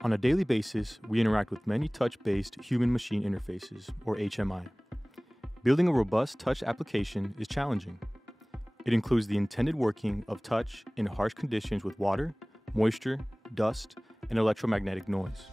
On a daily basis, we interact with many touch based human machine interfaces, or HMI. Building a robust touch application is challenging. It includes the intended working of touch in harsh conditions with water, moisture, dust, and electromagnetic noise.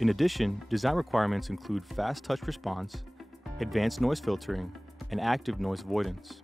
In addition, design requirements include fast touch response, advanced noise filtering, and active noise avoidance.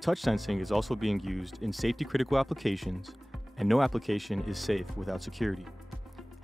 Touch sensing is also being used in safety critical applications, and no application is safe without security.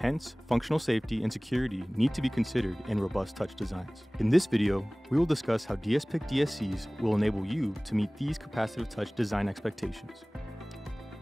Hence, functional safety and security need to be considered in robust touch designs. In this video, we will discuss how DSPIC DSCs will enable you to meet these capacitive touch design expectations.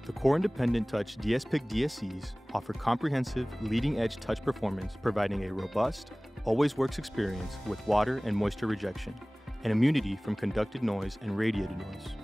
The core independent touch DSPIC DSCs offer comprehensive, leading edge touch performance, providing a robust, always works experience with water and moisture rejection, and immunity from conducted noise and radiated noise.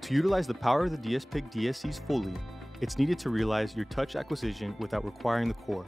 To utilize the power of the DSPIC DSCs fully, it's needed to realize your touch acquisition without requiring the core,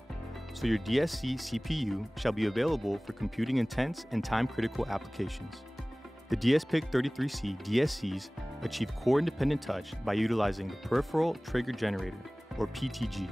so your DSC CPU shall be available for computing intense and time-critical applications. The DSPIC 33C DSCs achieve core independent touch by utilizing the Peripheral Trigger Generator, or PTG.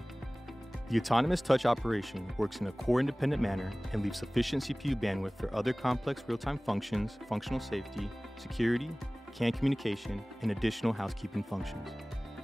The autonomous touch operation works in a core independent manner and leaves sufficient CPU bandwidth for other complex real-time functions, functional safety, security, CAN communication, and additional housekeeping functions.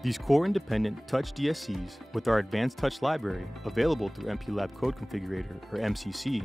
These core independent touch DSCs with our advanced touch library available through MPLAB Code Configurator or MCC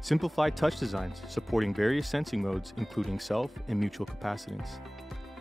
simplify touch designs supporting various sensing modes including self and mutual capacitance.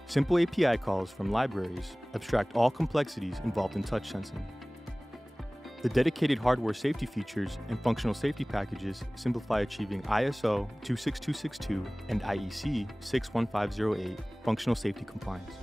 Simple API calls from libraries abstract all complexities involved in touch sensing. The dedicated hardware safety features and functional safety packages simplify achieving ISO 26262 and IEC 61508 functional safety compliance.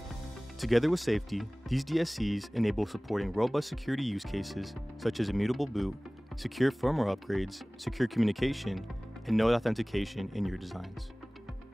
Together with safety, these DSCs enable supporting robust security use cases such as immutable boot, secure firmware upgrades, secure communication, and node authentication in your designs.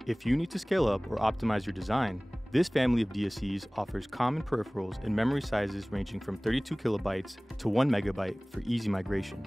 If you need to scale up or optimize your design, this family of DSCs offers common peripherals and memory sizes ranging from 32 kilobytes to 1 megabyte for easy migration.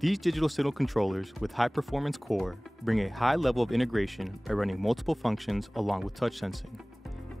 These digital signal controllers with high performance core bring a high level of integration by running multiple functions along with touch sensing.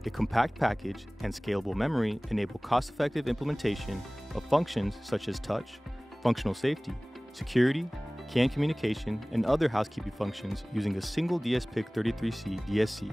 A compact package and scalable memory enable cost-effective implementation of functions such as touch, functional safety, security, CAN communication, and other housekeeping functions using a single DSPIC 33C DSC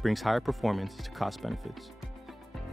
brings higher performance to cost benefits.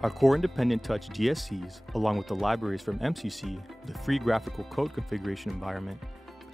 Our core independent touch DSCs, along with the libraries from MCC, the free graphical code configuration environment,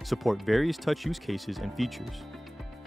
support various touch use cases and features,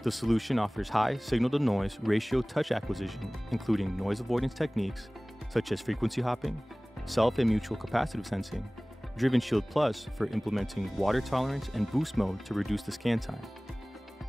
the solution offers high signal to noise ratio touch acquisition, including noise avoidance techniques such as frequency hopping, self and mutual capacitive sensing, Driven Shield Plus for implementing water tolerance and boost mode to reduce the scan time.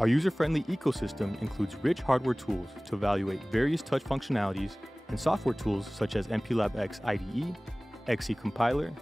Our user friendly ecosystem includes rich hardware tools to evaluate various touch functionalities and software tools such as MPLAB X IDE, XC Compiler,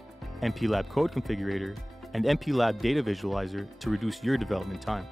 MPLAB Code Configurator, and MPLAB Data Visualizer to reduce your development time.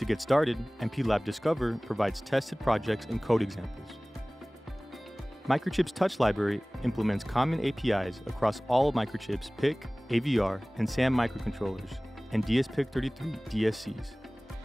To get started, MPLAB Discover provides tested projects and code examples. Microchip's Touch Library implements common APIs across all Microchip's PIC, AVR, and SAM microcontrollers, and DSPIC33 DSCs,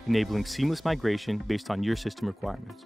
enabling seamless migration based on your system requirements.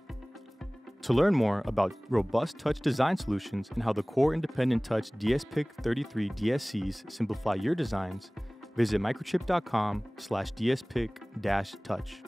To learn more about robust touch design solutions and how the core independent touch DSPIC33 DSCs simplify your designs, visit microchip.com slash dspic-touch.